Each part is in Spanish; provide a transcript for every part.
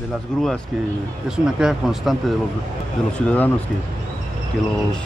de las grúas, que es una queja constante de los, de los ciudadanos que, que los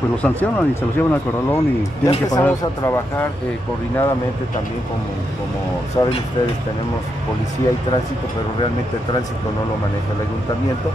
pues los sancionan y se los llevan al corralón y ya que empezamos a trabajar eh, coordinadamente también como, como saben ustedes tenemos policía y tránsito pero realmente el tránsito no lo maneja el ayuntamiento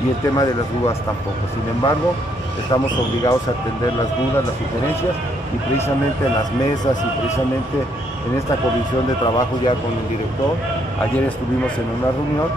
y el tema de las dudas tampoco. Sin embargo estamos obligados a atender las dudas las sugerencias y precisamente en las mesas y precisamente en esta comisión de trabajo ya con el director. Ayer estuvimos en una reunión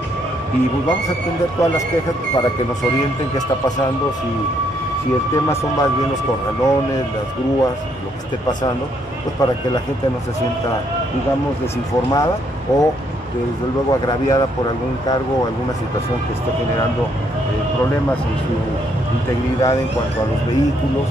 y pues vamos a atender todas las quejas para que nos orienten qué está pasando si si el tema son más bien los corralones, las grúas, lo que esté pasando, pues para que la gente no se sienta, digamos, desinformada o desde luego agraviada por algún cargo o alguna situación que esté generando eh, problemas en su integridad en cuanto a los vehículos,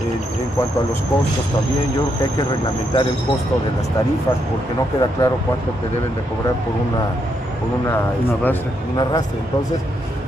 en, en cuanto a los costos también. Yo creo que hay que reglamentar el costo de las tarifas porque no queda claro cuánto te deben de cobrar por una por una, Un este. Entonces,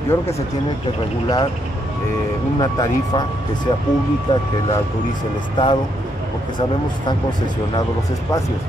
yo creo que se tiene que regular eh, una tarifa que sea pública, que la autorice el Estado, porque sabemos que están concesionados los espacios.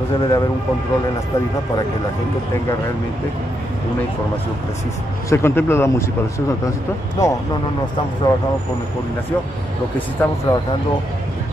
Entonces debe de haber un control en las tarifas para que la gente tenga realmente una información precisa. ¿Se contempla la municipalización del tránsito? No, no, no, no, estamos trabajando con coordinación. Lo que sí estamos trabajando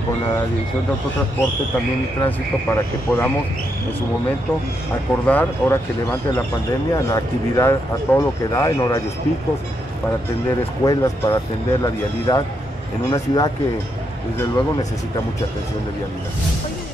con la Dirección de Autotransporte también y Tránsito para que podamos en su momento acordar, ahora que levante la pandemia, la actividad a todo lo que da en horarios picos, para atender escuelas, para atender la vialidad en una ciudad que desde luego necesita mucha atención de vialidad. Oye,